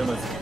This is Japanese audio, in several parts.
so much.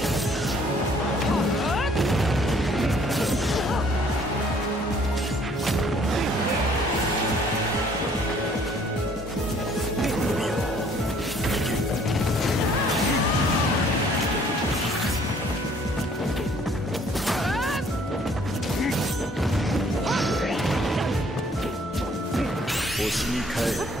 星に帰れ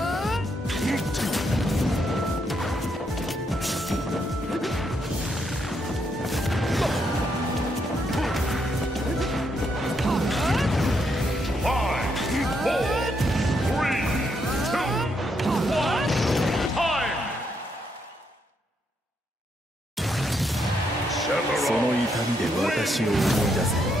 その痛みで私を思い出せ。